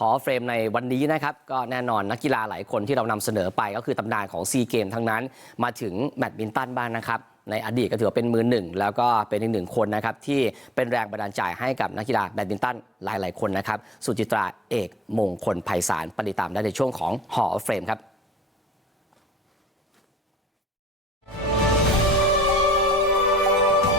หอเฟรมในวันนี้นะครับก็แน่นอนนักกีฬาหลายคนที่เรานำเสนอไปก็คือตำนานของซีเกมทั้งนั้น มาถึงแบดมินตันบ้างนะครับในอดีตก็ถือว่าเป็นมือหนึ่ง แล้วก็เป็นอีกหนึ่งคนนะครับที่เป็นแรงบันดาลใจให้กับนักกีฬาแบดมินตันหลาย ๆ คนนะครับ สุจิตราเอกมงคลไพศาลปฏิตามได้ในช่วงของหอเฟรมครับ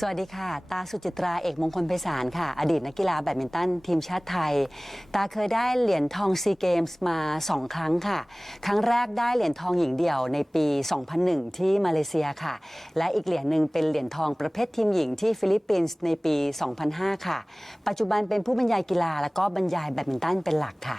สวัสดีค่ะ ตาสุจิตราเอกมงคลไพศาลค่ะ อดีตนักกีฬาแบดมินตันทีมชาติไทย ตาเคยได้เหรียญทองซีเกมส์มา 2 ครั้งค่ะ ครั้งแรกได้เหรียญทองหญิงเดี่ยวในปี 2001 ที่มาเลเซียค่ะ และอีกเหรียญหนึ่งเป็นเหรียญทองประเภททีมหญิงที่ฟิลิปปินส์ในปี 2005 ค่ะ ปัจจุบันเป็นผู้บรรยายกีฬาและก็บรรยายแบดมินตันเป็นหลักค่ะ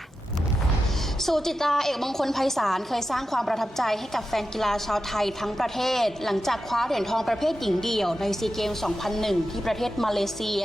สุจิตาเอกมงคลไพศาลเคยสร้างความประทับใจให้กับแฟนกีฬาชาวไทยทั้งประเทศ หลังจากคว้าเหรียญทองประเภทหญิงเดี่ยวในซีเกม 2001 ที่ประเทศมาเลเซีย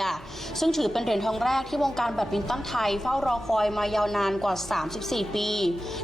ซึ่งถือเป็นเหรียญทองแรกที่วงการแบดมินตันไทยเฝ้ารอคอยมายาวนานกว่า 34 ปี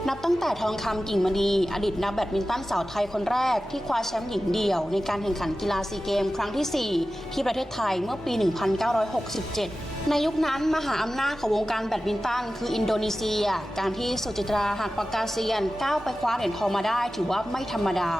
นับตั้งแต่ทองคำกิ่งมณี อดีตนักแบดมินตันสาวไทยคนแรกที่คว้าแชมป์หญิงเดี่ยวในการแข่งขันกีฬาซีเกม ครั้งที่ 4 ที่ประเทศไทยเมื่อปี 1967ในยุคนั้นมหาอำนาจของวงการแบดมินตันคืออินโดนีเซีย การที่สุจิตราหักปากกาเซียนก้าวไปคว้าเหรียญทองมาได้ ถือว่าไม่ธรรมดา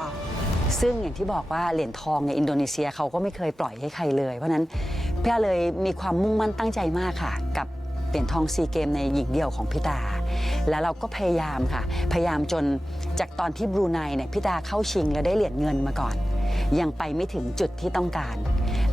ซึ่งอย่างที่บอกว่าเหรียญทองในอินโดนีเซียเขาก็ไม่เคยปล่อยให้ใครเลย เพราะนั้นพี่เลยมีความมุ่งมั่นตั้งใจมากค่ะ กับเหรียญทองซีเกมในหญิงเดี่ยวของพี่ตา แล้วเราก็พยายามค่ะ พยายามจนจากตอนที่บรูไนเนี่ยพี่ตาเข้าชิงแล้วได้เหรียญเงินมาก่อน ยังไปไม่ถึงจุดที่ต้องการ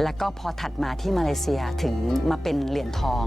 แล้วก็พอถัดมาที่มาเลเซียถึงมาเป็นเหรียญทอง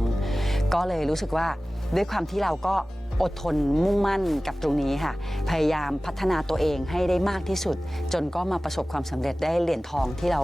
ก็เลยรู้สึกว่าด้วยความที่เราก็อดทนมุ่งมั่นกับตรงนี้ค่ะ พยายามพัฒนาตัวเองให้ได้มากที่สุด จนก็มาประสบความสำเร็จได้เหรียญทองที่เรา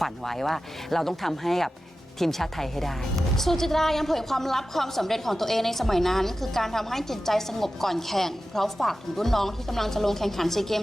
ฝันไว้ว่า เราต้องทำให้กับ ทีมชาติไทยให้ได้ สุจิตรายังเผยความลับความสำเร็จของตัวเองในสมัยนั้น คือการทำให้จิตใจสงบก่อนแข่งเพราะฝากถึงรุ่นน้องที่กำลังจะลงแข่งขันซีเกม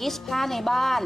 2025 ในบ้าน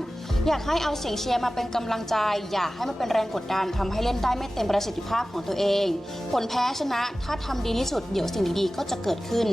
อยากให้เอาเสียงเชียร์มาเป็นกำลังใจ อย่าให้มันเป็นแรงกดดันทำให้เล่นได้ไม่เต็มประสิทธิภาพของตัวเอง ผลแพ้ชนะ ถ้าทำดีที่สุดเดี๋ยวสิ่งดีๆก็จะเกิดขึ้น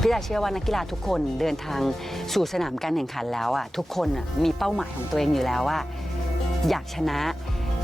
พี่ดาเชื่อว่านักกีฬาทุกคนเดินทางสู่สนามการแข่งขันแล้วอะทุกคนมีเป้าหมายของตัวเองอยู่แล้วว่า อยากชนะ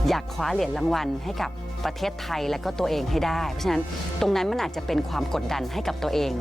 อยากคว้าเหรียญรางวัลให้กับ ประเทศไทยและก็ตัวเองให้ได้ เพราะฉะนั้นตรงนั้นมันอาจจะเป็นความกดดันให้กับตัวเอง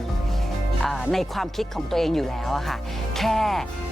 อในความคิดของตัวเองอยู่แล้วอะค่ะแค่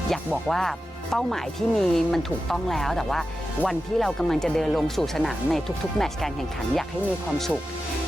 อยากบอกว่าเป้าหมายที่มีมันถูกต้องแล้วแต่ว่าวันที่เรากำลังจะเดินลงสู่สนามในทุก ๆ แมตช์การแข่งขันอยากให้มีความสุข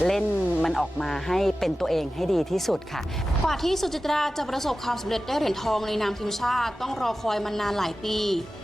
เล่นมันออกมาให้เป็นตัวเองให้ดีที่สุดค่ะ กว่าที่สุจิตราจะประสบความสำเร็จได้เหรียญทองในนามทีมชาติต้องรอคอยมานานหลายปี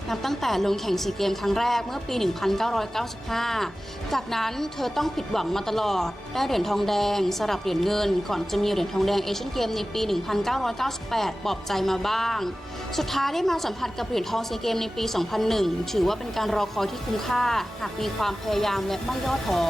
นับตั้งแต่ลงแข่งซีเกมครั้งแรกเมื่อปี 1995 จากนั้นเธอต้องผิดหวังมาตลอด ได้เหรียญทองแดง สลับเหรียญเงิน ก่อนจะมีเหรียญทองแดงเอเชียนเกมในปี 1998 ปลอบใจมาบ้าง สุดท้ายได้มาสัมผัสกับเหรียญทองซีเกมในปี 2001 ถือว่าเป็นการรอคอยที่คุ้มค่า หากมีความพยายามและไม่ย่อท้อ